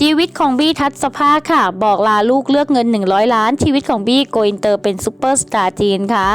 ชีวิตของบี้ทัศภาคค่ะ บอกลาลูกเลือกเงิน 100 ล้าน ชีวิตของบี้โกอินเตอร์เป็นซูเปอร์สตาร์จีนค่ะ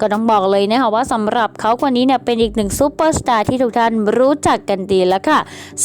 ก็ต้องบอกเลยนะคะว่าสำหรับเขาคนนี้เนี่ยเป็นอีกหนึ่งซูเปอร์สตาร์ที่ทุกท่านรู้จักกันดีแล้วค่ะ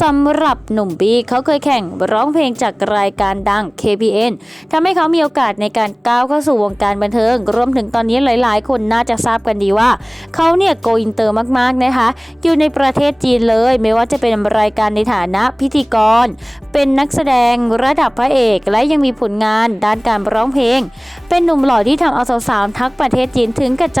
สำหรับหนุ่มบี้เขาเคยแข่งร้องเพลงจากรายการดัง KPN ทำให้เขามีโอกาสในการก้าวเข้าสู่วงการบันเทิง รวมถึงตอนนี้หลาย ๆ คนน่าจะทราบกันดีว่าเขาเนี่ยโกอินเตอร์มาก ๆ นะคะ อยู่ในประเทศจีนเลย ไม่ว่าจะเป็นรายการในฐานะพิธีกร เป็นนักแสดงระดับพระเอก และยังมีผลงานด้านการร้องเพลง เป็นหนุ่มหล่อที่ทำเอาสาวๆทั้งประเทศจีนถึงกระใจ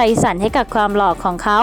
สั่นให้กับความหล่อของเขา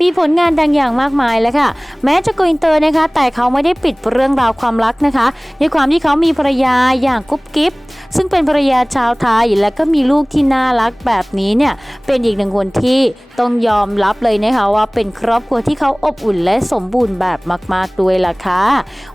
มีผลงานดังอย่างมากมายเลยค่ะ แม้จะโกอินเตอร์นะคะ แต่เขาไม่ได้ปิดเรื่องราวความรักนะคะด้วยความที่เขามีภรรยาอย่างกุ๊บกิ๊บซึ่งเป็นภรรยาชาวไทยและก็มีลูกที่น่ารักแบบนี้เนี่ยเป็นอีกหนึ่งคนที่ต้องยอมรับเลยนะคะว่าเป็นครอบครัวที่เขาอบอุ่นและสมบูรณ์แบบมาก ๆ ด้วยล่ะค่ะ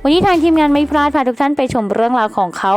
วันนี้ทางทีมงานไม่พลาดพาทุกท่านไปชมเรื่องราวของเขา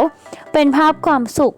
เป็นภาพความสุข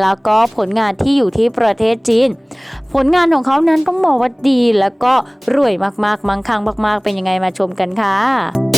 แล้วก็ผลงานที่อยู่ที่ประเทศจีน ผลงานของเขานั้นต้องบอกว่าดี แล้วก็รวยมากๆ มั่งคั่งมาก ๆ เป็นยังไงมาชมกันค่ะ